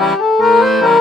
Música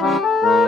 Música